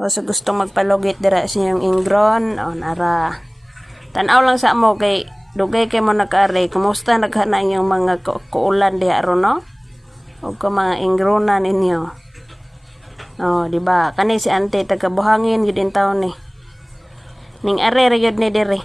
O so gusto magpalugit dira sa yung ingron, o nara. Tanaw lang sa mo kay dugay kay mo nag-ari. Kumusta naghana yung mga ku- kuulan diha ron no? O ka mga ingrona ninyo. Oh, di ba? Kani si ante taga buhangin gid in taon ni. Ning are ra ni dire.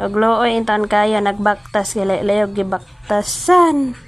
Og looy in taon kaya nagbaktas kay layog gibaktasan.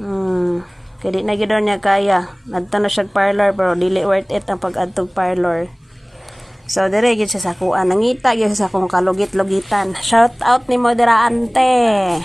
Hmm. Kaya di na gyud niya kaya. Nadto na siya parlor pero dili worth it ang pag-adtog parlor. So dire gyud siya sa kuan nangita gyud sa akong kalugit-lugitan. Shout out ni mo dira ante.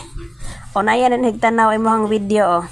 O na higtanaw imong video. oh.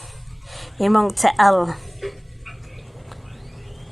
Imong tsaal.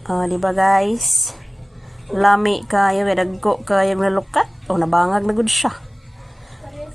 Oh, di ba guys? Lami kayo, kay dagko kayo nalukat. O, nabangag na gud siya.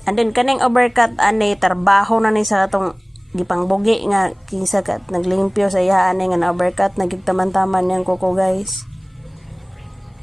And then, kaning overcut, ani, trabaho na ni sa atong gipang bugi nga, kinsa kat, naglimpyo sa iya, ani, nga na-overcut, nagigtaman-taman yung kuko, guys.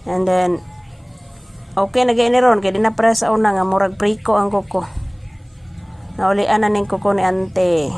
And then, okay, nagay ni ron, kaya di na para sa una nga, murag priko ang kuko. Naulian na ning kuko ni ante.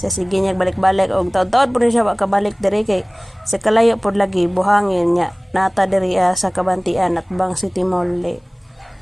Sa sige niya balik-balik og po rin siya kabalik diri kay sa kalayo pod lagi buhangin niya nata diri ah, sa kabantian at bang City Mall.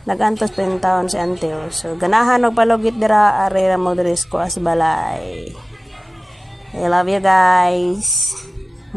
Nagantos pa si ante. oh. So ganahan og palugit dira are ra mo ko as balay. I love you guys.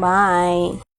Bye.